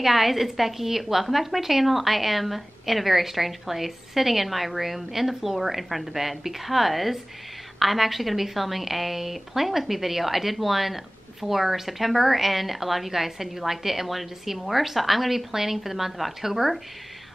Hey guys, it's Becky. Welcome back to my channel. I am in a very strange place, sitting in my room, in the floor, in front of the bed, because I'm actually gonna be filming a plan with me video. I did one for September and a lot of you guys said you liked it and wanted to see more. So I'm gonna be planning for the month of October.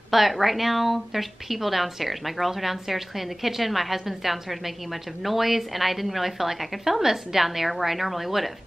But right now there's people downstairs. My girls are downstairs cleaning the kitchen. My husband's downstairs making a bunch of noise and I didn't really feel like I could film this down there where I normally would have.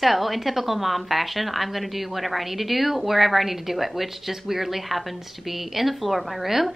So in typical mom fashion, I'm gonna do whatever I need to do wherever I need to do it, which just weirdly happens to be in the floor of my room,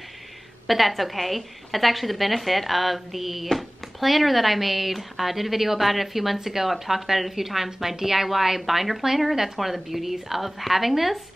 but that's okay. That's actually the benefit of the planner that I made. I uh, did a video about it a few months ago. I've talked about it a few times. My DIY binder planner, that's one of the beauties of having this.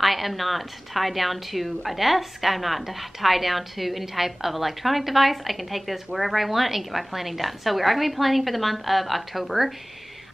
I am not tied down to a desk. I'm not tied down to any type of electronic device. I can take this wherever I want and get my planning done. So we are gonna be planning for the month of October.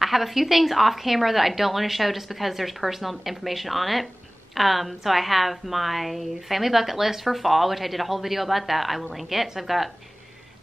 I have a few things off camera that I don't want to show just because there's personal information on it. Um, so I have my family bucket list for fall, which I did a whole video about that. I will link it. So I've got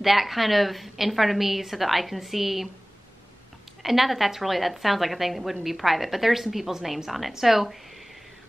that kind of in front of me so that I can see, and not that that's really, that sounds like a thing that wouldn't be private, but there's some people's names on it. So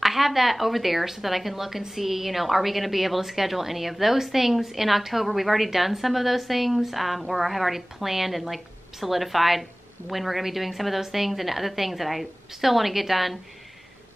I have that over there so that I can look and see, you know, are we going to be able to schedule any of those things in October? We've already done some of those things, um, or I have already planned and like solidified when we're gonna be doing some of those things and other things that I still wanna get done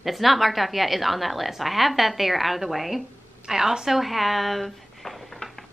that's not marked off yet is on that list. So I have that there out of the way. I also have,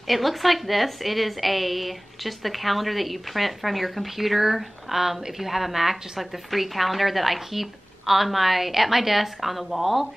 it looks like this. It is a, just the calendar that you print from your computer. Um, if you have a Mac, just like the free calendar that I keep on my, at my desk on the wall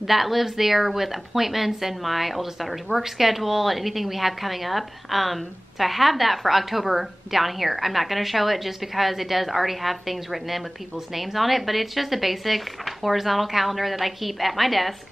that lives there with appointments and my oldest daughter's work schedule and anything we have coming up. Um, so I have that for October down here. I'm not gonna show it just because it does already have things written in with people's names on it, but it's just a basic horizontal calendar that I keep at my desk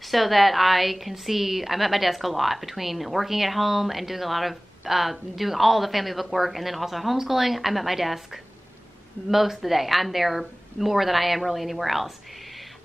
so that I can see, I'm at my desk a lot between working at home and doing a lot of, uh, doing all the family book work and then also homeschooling. I'm at my desk most of the day. I'm there more than I am really anywhere else.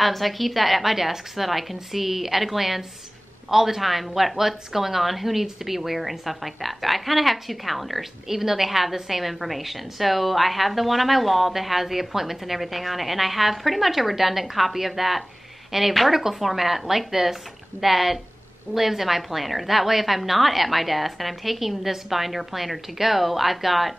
Um, so I keep that at my desk so that I can see at a glance all the time what, what's going on, who needs to be where and stuff like that. So I kind of have two calendars, even though they have the same information. So I have the one on my wall that has the appointments and everything on it, and I have pretty much a redundant copy of that in a vertical format like this that lives in my planner. That way, if I'm not at my desk and I'm taking this binder planner to go, I've got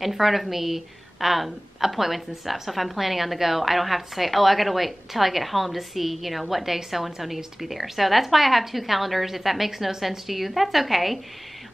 in front of me um, appointments and stuff. So if I'm planning on the go, I don't have to say, oh, I gotta wait till I get home to see, you know, what day so-and-so needs to be there. So that's why I have two calendars. If that makes no sense to you, that's okay.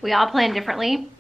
We all plan differently,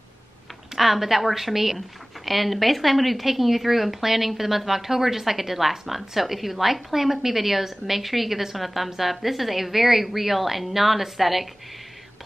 um, but that works for me. And basically I'm gonna be taking you through and planning for the month of October just like I did last month. So if you like Plan With Me videos, make sure you give this one a thumbs up. This is a very real and non-aesthetic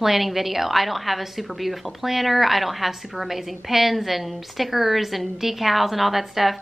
planning video. I don't have a super beautiful planner. I don't have super amazing pens and stickers and decals and all that stuff.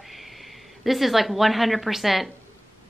This is like 100%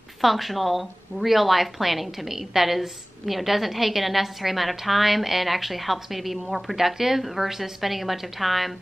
functional real life planning to me that is you know doesn't take an unnecessary amount of time and actually helps me to be more productive versus spending a bunch of time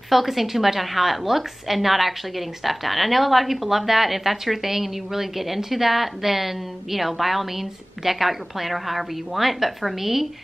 focusing too much on how it looks and not actually getting stuff done. I know a lot of people love that. And if that's your thing and you really get into that, then, you know, by all means, deck out your planner however you want. But for me,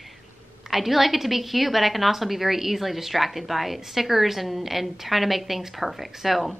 I do like it to be cute, but I can also be very easily distracted by stickers and, and trying to make things perfect. So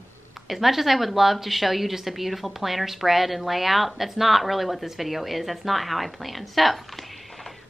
as much as I would love to show you just a beautiful planner spread and layout, that's not really what this video is. That's not how I plan. So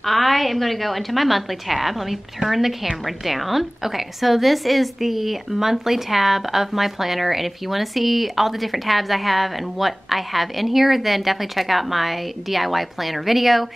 I am gonna go into my monthly tab. Let me turn the camera down. Okay, so this is the monthly tab of my planner. And if you wanna see all the different tabs I have and what I have in here, then definitely check out my DIY planner video.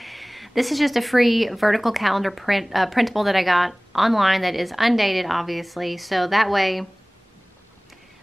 This is just a free vertical calendar print uh, printable that I got online that is undated, obviously. So that way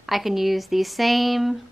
I can use these same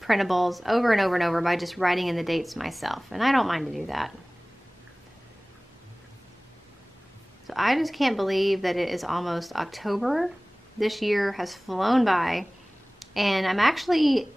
printables over and over and over by just writing in the dates myself. And I don't mind to do that. So I just can't believe that it is almost October. This year has flown by and I'm actually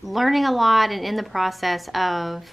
learning a lot and in the process of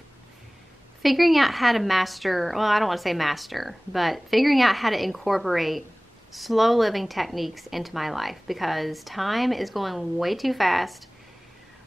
figuring out how to master, well, I don't want to say master, but figuring out how to incorporate slow living techniques into my life because time is going way too fast,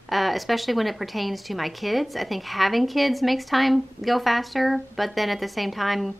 uh, especially when it pertains to my kids. I think having kids makes time go faster, but then at the same time,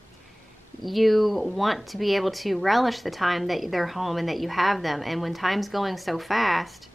you want to be able to relish the time that they're home and that you have them. And when time's going so fast,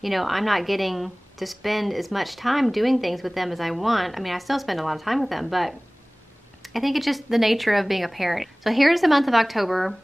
you know, I'm not getting to spend as much time doing things with them as I want. I mean, I still spend a lot of time with them, but I think it's just the nature of being a parent. So here's the month of October.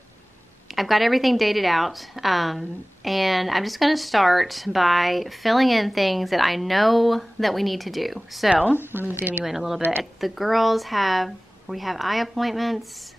I've got everything dated out um, and I'm just gonna start by filling in things that I know that we need to do. So let me zoom you in a little bit. The girls have, we have eye appointments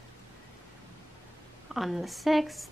on the 6th.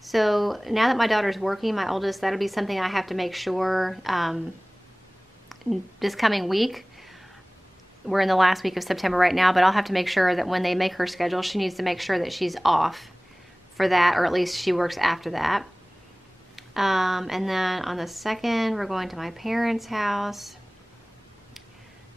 So now that my daughter's working, my oldest, that'll be something I have to make sure um, this coming week. We're in the last week of September right now, but I'll have to make sure that when they make her schedule, she needs to make sure that she's off for that, or at least she works after that. Um, and then on the second, we're going to my parents' house.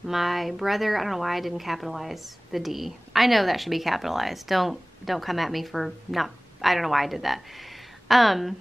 My brother, I don't know why I didn't capitalize the D. I know that should be capitalized. Don't don't come at me for not, I don't know why I did that. Um,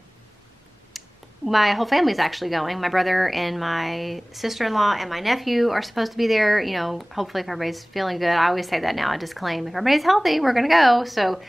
my whole family's actually going. My brother and my sister-in-law and my nephew are supposed to be there. You know, hopefully if everybody's feeling good. I always say that now. I disclaim, if everybody's healthy, we're to go. So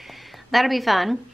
that'll be fun.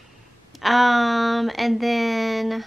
Um, and then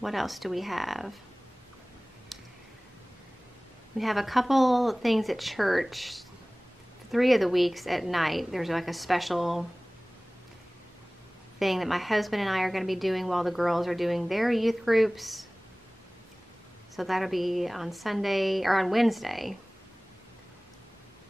what else do we have? We have a couple things at church. Three of the weeks at night, there's like a special thing that my husband and I are going to be doing while the girls are doing their youth groups. So that'll be on Sunday or on Wednesday.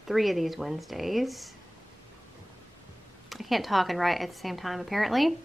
Three of these Wednesdays. I can't talk and write at the same time apparently.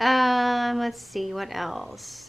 Um, let's see what else.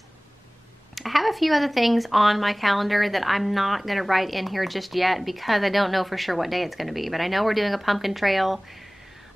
I have a few other things on my calendar that I'm not going to write in here just yet because I don't know for sure what day it's going to be. But I know we're doing a pumpkin trail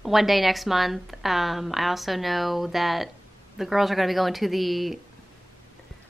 one day next month. Um, I also know that the girls are going to be going to the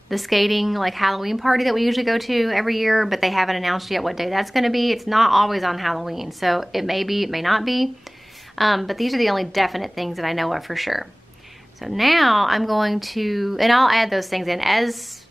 the skating like Halloween party that we usually go to every year, but they haven't announced yet what day that's going to be. It's not always on Halloween, so it may be, it may not be. Um, but these are the only definite things that I know of for sure. So now I'm going to, and I'll add those things in as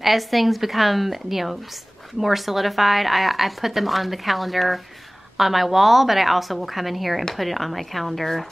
as things become, you know, more solidified. I, I put them on the calendar on my wall, but I also will come in here and put it on my calendar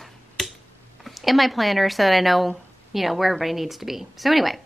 in my planner so that I know, you know, where everybody needs to be. So anyway,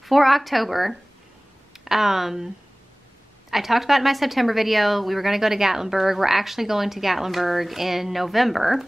for October, um, I talked about in my September video, we were gonna go to Gatlinburg. We're actually going to Gatlinburg in November.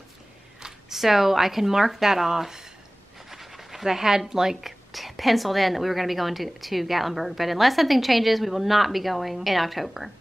So I can mark that off because I had like penciled in that we were gonna be going to, to Gatlinburg. But unless something changes, we will not be going in October.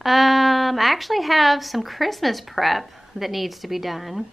Um, I actually have some Christmas prep that needs to be done.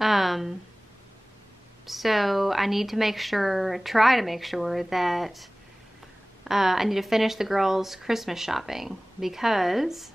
Um, so I need to make sure, try to make sure that uh, I need to finish the girls' Christmas shopping because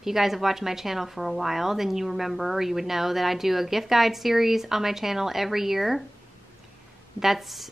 if you guys have watched my channel for a while, then you remember or you would know that I do a gift guide series on my channel every year. That's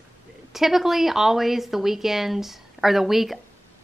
typically always the weekend or the week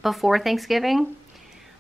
before Thanksgiving.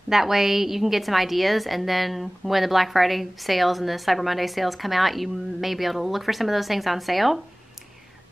That way you can get some ideas and then when the Black Friday sales and the Cyber Monday sales come out, you may be able to look for some of those things on sale.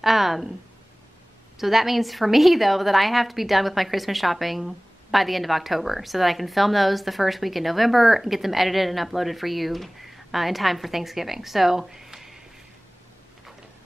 Um, so that means for me though that I have to be done with my Christmas shopping by the end of October so that I can film those the first week in November, and get them edited and uploaded for you uh, in time for Thanksgiving. So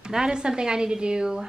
that is something I need to do.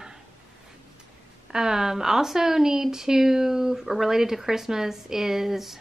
Um, also need to, related to Christmas is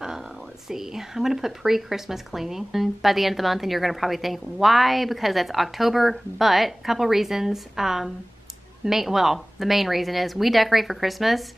uh, let's see, I'm gonna put pre-Christmas cleaning by the end of the month and you're gonna probably think, why? Because that's October, but a couple reasons. Um, main, well, the main reason is we decorate for Christmas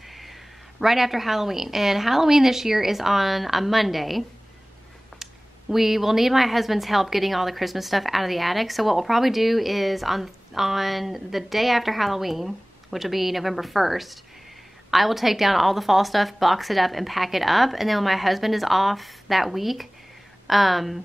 right after Halloween. And Halloween this year is on a Monday. We will need my husband's help getting all the Christmas stuff out of the attic. So what we'll probably do is on, on the day after Halloween, which will be November 1st, I will take down all the fall stuff, box it up, and pack it up. And then when my husband is off that week, um,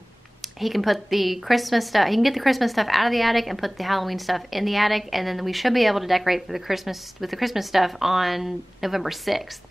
he can put the Christmas stuff, he can get the Christmas stuff out of the attic and put the Halloween stuff in the attic. And then we should be able to decorate for the Christmas, with the Christmas stuff on November 6th,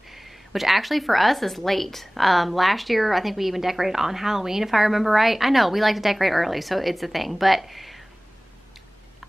which actually for us is late. Um, last year, I think we even decorated on Halloween, if I remember right. I know we like to decorate early, so it's a thing, but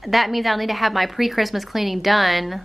that means I'll need to have my pre-Christmas cleaning done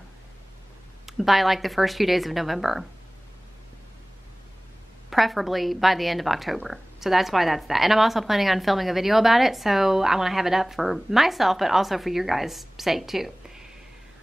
by like the first few days of November. Preferably by the end of October. So that's why that's that. And I'm also planning on filming a video about it. So I want to have it up for myself, but also for your guys' sake too.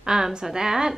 Um, so that,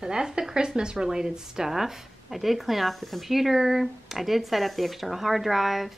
so that's the Christmas related stuff. I did clean off the computer. I did set up the external hard drive.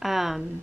Um,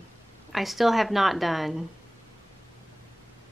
I still have not done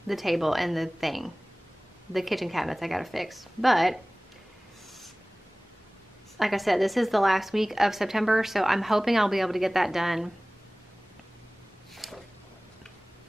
the table and the thing. The kitchen cabinets I gotta fix. But, like I said, this is the last week of September, so I'm hoping I'll be able to get that done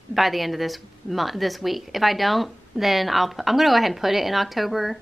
by the end of this month, this week. If I don't, then I'll, I'm gonna go ahead and put it in October.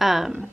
Um,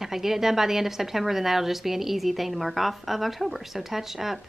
if I get it done by the end of September, then that'll just be an easy thing to mark off of October. So touch up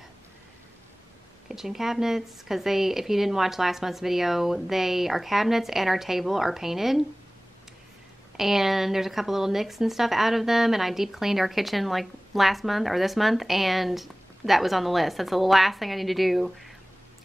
kitchen cabinets because they, if you didn't watch last month's video, they, our cabinets and our table are painted. And there's a couple little nicks and stuff out of them. And I deep cleaned our kitchen like last month or this month. And that was on the list. That's the last thing I need to do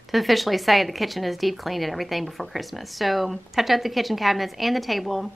to officially say the kitchen is deep cleaned and everything before Christmas. So touch up the kitchen cabinets and the table.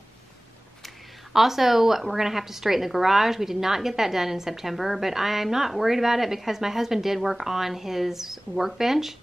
Also, we're gonna have to straighten the garage. We did not get that done in September, but I'm not worried about it because my husband did work on his workbench,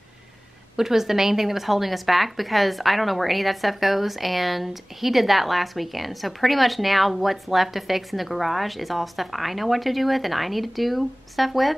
which was the main thing that was holding us back because I don't know where any of that stuff goes and he did that last weekend. So pretty much now what's left to fix in the garage is all stuff I know what to do with and I need to do stuff with.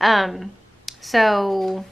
Um, so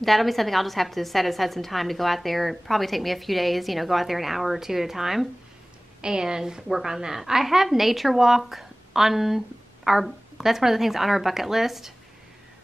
that'll be something I'll just have to set aside some time to go out there. Probably take me a few days, you know, go out there an hour or two at a time and work on that. I have nature walk on our, that's one of the things on our bucket list.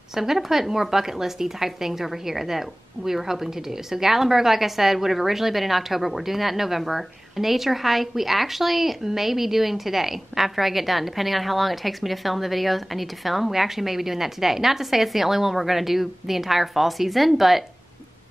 So I'm gonna put more bucket listy type things over here that we were hoping to do. So Gatlinburg, like I said, would have originally been in October. We're doing that in November. A nature hike, we actually may be doing today after I get done, depending on how long it takes me to film the videos I need to film. We actually may be doing that today. Not to say it's the only one we're gonna do the entire fall season, but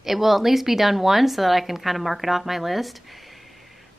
it will at least be done once so that I can kind of mark it off my list.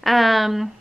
Um,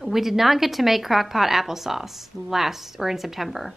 we did not get to make crockpot applesauce last or in September.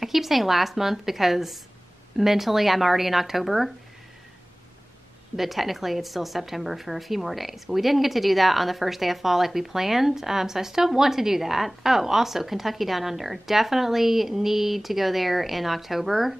I keep saying last month because mentally I'm already in October, but technically it's still September for a few more days. But we didn't get to do that on the first day of fall like we planned, um, so I still want to do that. Oh, also Kentucky Down Under. Definitely need to go there in October.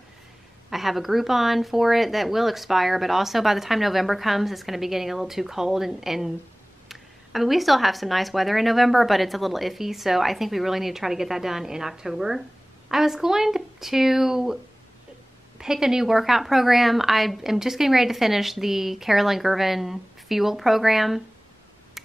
I have a Groupon for it that will expire, but also by the time November comes, it's gonna be getting a little too cold and, and I mean, we still have some nice weather in November, but it's a little iffy, so I think we really need to try to get that done in October. I was going to pick a new workout program. I am just getting ready to finish the Caroline Girvan Fuel program.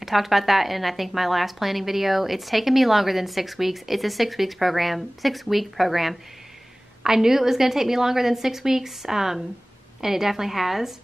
I talked about that in I think my last planning video. It's taken me longer than six weeks. It's a six weeks program, six week program. I knew it was gonna take me longer than six weeks, um, and it definitely has.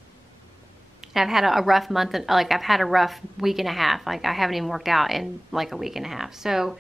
I've had a, rough month, like I've had a rough week and a half. Like I haven't even worked out in like a week and a half. So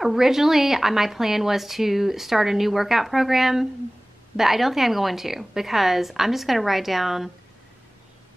originally my plan was to start a new workout program, but I don't think I'm going to because I'm just going to write down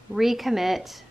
recommit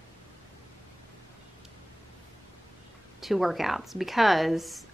to workouts because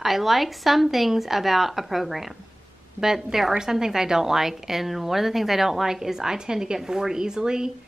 I like some things about a program, but there are some things I don't like. And one of the things I don't like is I tend to get bored easily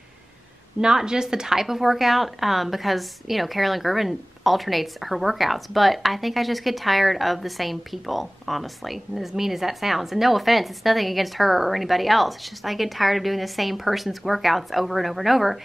not just the type of workout, um, because, you know, Caroline Girvan alternates her workouts, but I think I just get tired of the same people, honestly, as mean as that sounds. And no offense, it's nothing against her or anybody else. It's just I get tired of doing the same person's workouts over and over and over.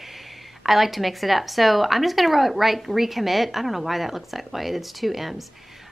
I like to mix it up. So I'm just gonna write, write recommit. I don't know why that looks that way. It's two M's.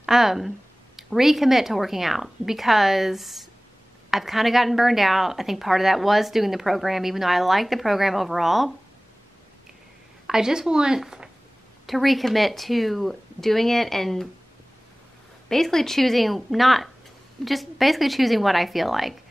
Um, recommit to working out because I've kind of gotten burned out. I think part of that was doing the program, even though I like the program overall. I just want to recommit to doing it and basically choosing not just basically choosing what I feel like.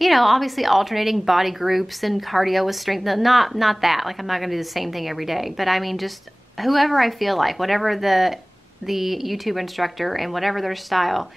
You know, obviously alternating body groups and cardio with strength. Not not that. Like I'm not gonna do the same thing every day. But I mean just whoever I feel like, whatever the the YouTube instructor and whatever their style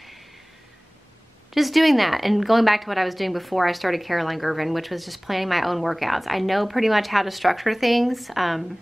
just doing that and going back to what I was doing before I started Caroline Girvan, which was just planning my own workouts. I know pretty much how to structure things. Um,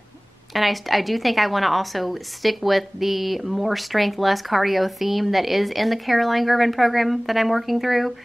and I, I do think I want to also stick with the more strength, less cardio theme that is in the Caroline Girvan program that I'm working through.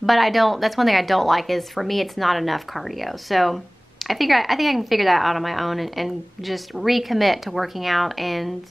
But I don't, that's one thing I don't like is for me, it's not enough cardio. So I figure, I think I can figure that out on my own and, and just recommit to working out and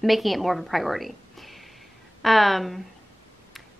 making it more of a priority. Um,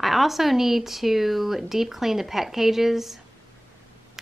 I also need to deep clean the pet cages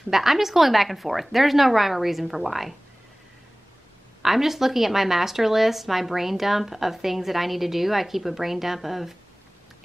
But I'm just going back and forth. There's no rhyme or reason for why. I'm just looking at my master list, my brain dump of things that I need to do. I keep a brain dump of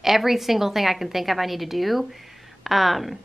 every single thing I can think of I need to do. Um,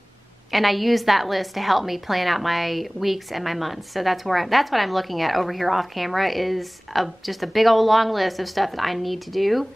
and I use that list to help me plan out my weeks and my months. So that's where I, that's what I'm looking at over here off camera is a, just a big old long list of stuff that I need to do.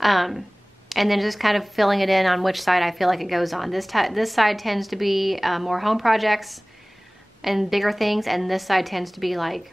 Um, and then just kind of filling it in on which side I feel like it goes on. This, this side tends to be uh, more home projects and bigger things, and this side tends to be like,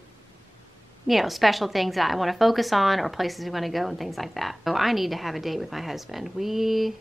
you know, special things that I want to focus on or places we want to go and things like that. So I need to have a date with my husband. We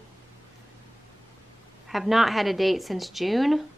have not had a date since June.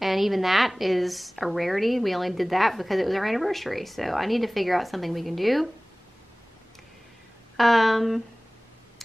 And even that is a rarity. We only did that because it was our anniversary. So I need to figure out something we can do. Um,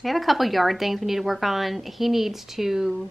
we have a couple yard things we need to work on. He needs to,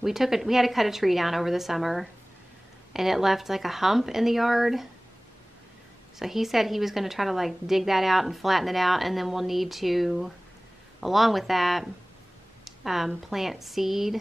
we took it, we had to cut a tree down over the summer and it left like a hump in the yard. So he said he was gonna try to like dig that out and flatten it out and then we'll need to, along with that, um, plant seed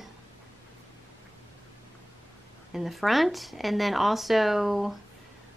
in the front and then also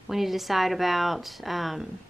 we need to decide about, um,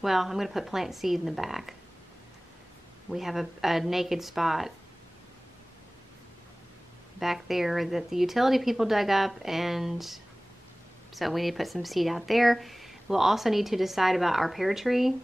well, I'm gonna put plant seed in the back we have a, a naked spot back there that the utility people dug up and so we need to put some seed out there. We'll also need to decide about our pear tree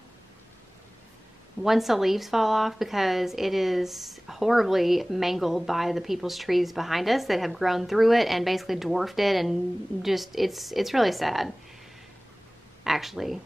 once the leaves fall off because it is horribly mangled by the people's trees behind us that have grown through it and basically dwarfed it and just it's it's really sad actually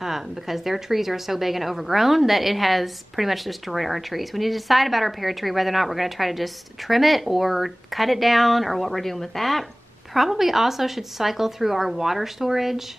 um, because their trees are so big and overgrown that it has pretty much destroyed our trees. We need to decide about our pear tree, whether or not we're gonna try to just trim it or cut it down or what we're doing with that. Probably also should cycle through our water storage.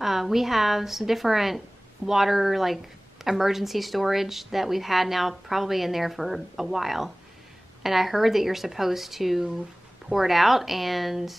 Uh, we have some different water like emergency storage that we've had now probably in there for a while. And I heard that you're supposed to pour it out and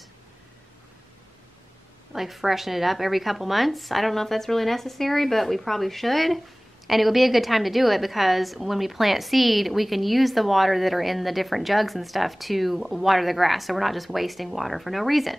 like freshen it up every couple months. I don't know if that's really necessary, but we probably should. And it would be a good time to do it because when we plant seed, we can use the water that are in the different jugs and stuff to water the grass. So we're not just wasting water for no reason.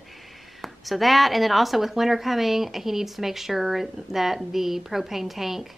So that, and then also with winter coming, he needs to make sure that the propane tank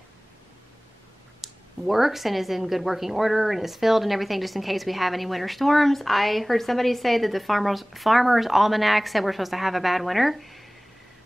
works and is in good working order and is filled and everything just in case we have any winter storms. I heard somebody say that the farmer's, farmer's almanac said we're supposed to have a bad winter.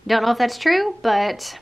Don't know if that's true, but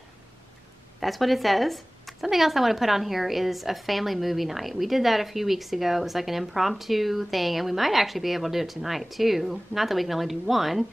that's what it says. Something else I want to put on here is a family movie night. We did that a few weeks ago. It was like an impromptu thing, and we might actually be able to do it tonight too. Not that we can only do one,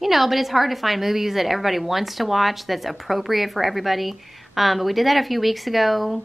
you know, but it's hard to find movies that everybody wants to watch that's appropriate for everybody. Um, but we did that a few weeks ago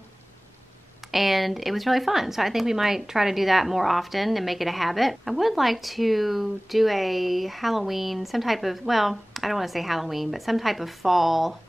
and it was really fun. So I think we might try to do that more often and make it a habit. I would like to do a Halloween, some type of, well, I don't want to say Halloween, but some type of fall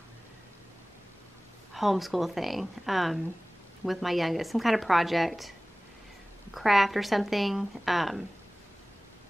homeschool thing um, with my youngest, some kind of project, craft or something, um,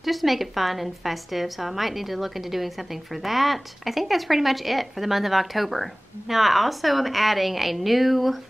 just to make it fun and festive. So I might need to look into doing something for that. I think that's pretty much it for the month of October. Now I also am adding a new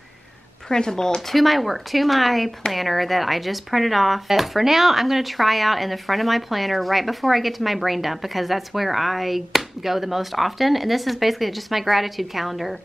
printable to my work to my planner that I just printed off. But for now, I'm gonna try out in the front of my planner right before I get to my brain dump because that's where I go the most often. And this is basically just my gratitude calendar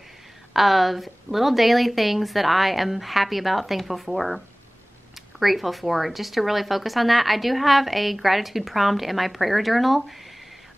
of little daily things that I am happy about, thankful for, grateful for, just to really focus on that. I do have a gratitude prompt in my prayer journal,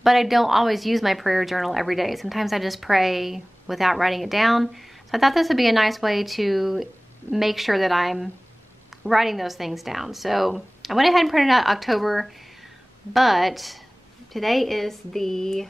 but I don't always use my prayer journal every day. Sometimes I just pray without writing it down. I thought this would be a nice way to make sure that I'm writing those things down. So I went ahead and printed out October, but today is the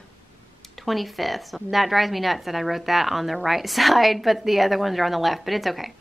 25th. So that drives me nuts that I wrote that on the right side, but the other ones are on the left, but it's okay.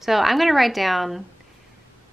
So I'm gonna write down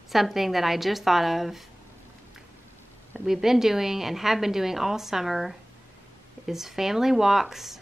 something that I just thought of that we've been doing and have been doing all summer is family walks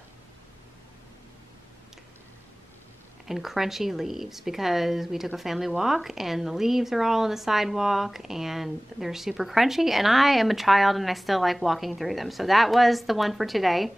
and crunchy leaves because we took a family walk and the leaves are all on the sidewalk and they're super crunchy and I am a child and I still like walking through them. So that was the one for today.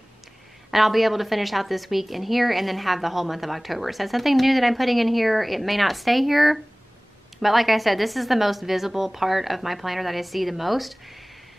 And I'll be able to finish out this week in here and then have the whole month of October. So something new that I'm putting in here. It may not stay here, but like I said, this is the most visible part of my planner that I see the most.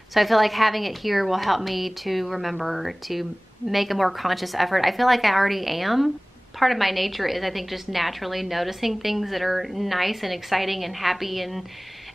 So I feel like having it here will help me to remember to make a more conscious effort. I feel like I already am. Part of my nature is I think just naturally noticing things that are nice and exciting and happy and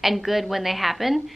and good when they happen.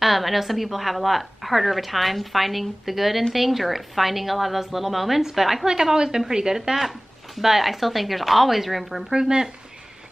Um, I know some people have a lot harder of a time finding the good in things or finding a lot of those little moments, but I feel like I've always been pretty good at that. But I still think there's always room for improvement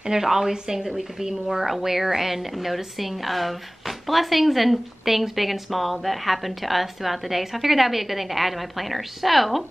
and there's always things that we could be more aware and noticing of blessings and things big and small that happen to us throughout the day. So I figured that'd be a good thing to add to my planner. So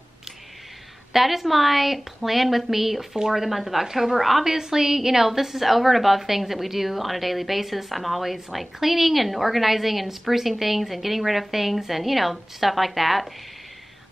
that is my plan with me for the month of October. Obviously, you know, this is over and above things that we do on a daily basis. I'm always like cleaning and organizing and sprucing things and getting rid of things and, you know, stuff like that.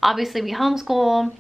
Obviously, we homeschool.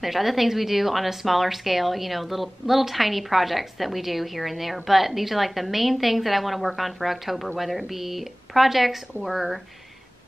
There's other things we do on a smaller scale, you know, little little tiny projects that we do here and there. But these are like the main things that I want to work on for October, whether it be projects or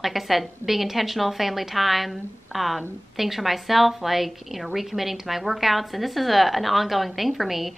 like I said, being intentional, family time, um, things for myself, like, you know, recommitting to my workouts. And this is a, an ongoing thing for me.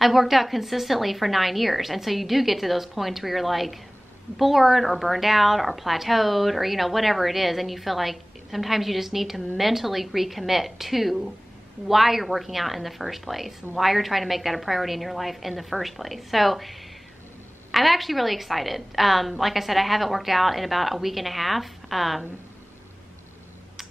I've worked out consistently for nine years. And so you do get to those points where you're like bored or burned out or plateaued or, you know, whatever it is. And you feel like sometimes you just need to mentally recommit to why you're working out in the first place and why you're trying to make that a priority in your life in the first place. So I'm actually really excited. Um, like I said, I haven't worked out in about a week and a half. Um,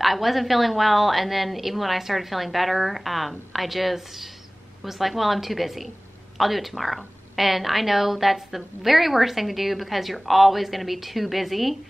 I wasn't feeling well, and then even when I started feeling better, um, I just was like, well, I'm too busy. I'll do it tomorrow. And I know that's the very worst thing to do because you're always going to be too busy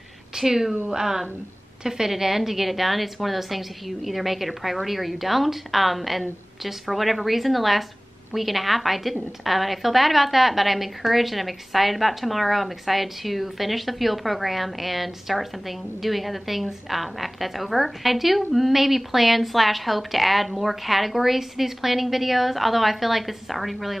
to um, to fit it in to get it done. It's one of those things if you either make it a priority or you don't. Um, and just for whatever reason, the last week and a half I didn't. Um, and I feel bad about that, but I'm encouraged and I'm excited about tomorrow. I'm excited to finish the fuel program and start something, doing other things um, after that's over. I do maybe plan slash hope to add more categories to these planning videos, although I feel like this is already really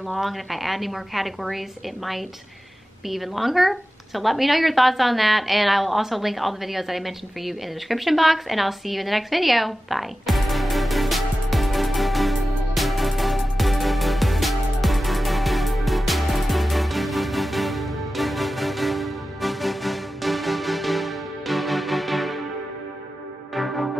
long and if I add any more categories, it might be even longer. So let me know your thoughts on that and I will also link all the videos that I mentioned for you in the description box and I'll see you in the next video. Bye.